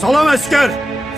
Salam əskər.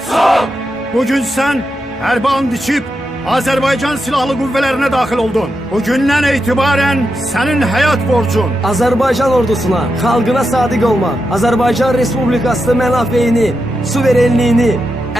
Sağ. Bugün sən hərbi and içib Azərbaycan Silahlı Qüvvələrinə daxil oldun. Bugündən etibarən sənin həyat borcun Azərbaycan ordusuna, xalqına sadiq olmaq, Azərbaycan Respublikası mənafeyini, suverenliyini,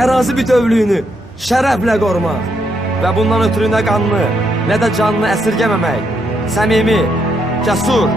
ərazi bütövlüyünü şərəflə qorumaq və bundan ötürü nə qanını, nə də canını əsirgəməmək, səmimi, cəsur,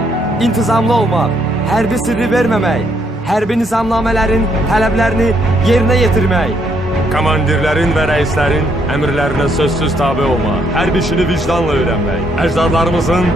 intizamlı olmaq, hərbi sirri verməmək, hərbi nizamnamələrin tələblərini yerinə yetirmək. Komandirlərin və rəislərin əmrlərinə sözsüz tabe olmaq, hərbi işini vicdanla öyrənmək, əcdadlarımızın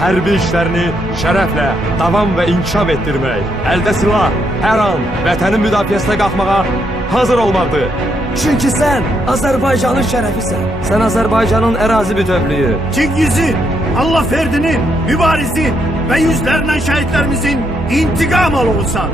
hərbi işlərini şərəflə davam və inkişaf etdirmək, əldə silah, hər an vətənin müdafiəsinə qalxmağa hazır olmaqdır. Çünki sən Azərbaycanın şərəfisən. Sən Azərbaycanın ərazi bütövlüyü, Cingiz'in, Allah Ferdi'nin, Mübariz'in ve yüzlerinden şehitlerimizin intikam alırsan.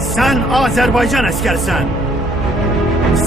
Sen Azerbaycan askersen.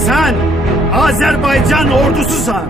Sen Azerbaycan ordususan.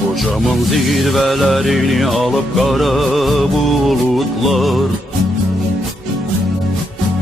Kocaman zirvelerini alıp kara bulutlar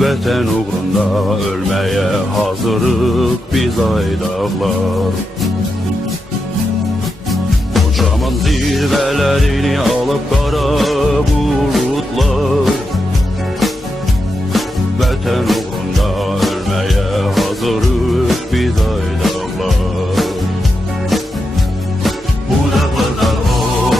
Vətən uğrunda ölmeye hazırıq biz aydaqlar zirvelerini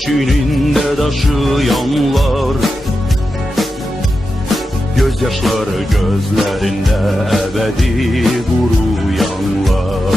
çininde taşıyanlar Gözyaşları gözlerinde ebedi kuruyanlar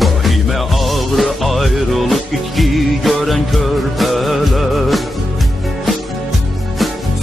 Vahime ağrı ayrılık itki gören körpeler.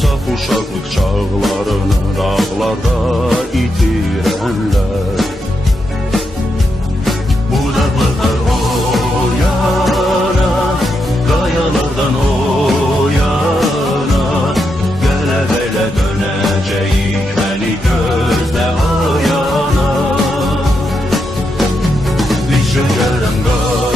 Saf uşaklık çağlarını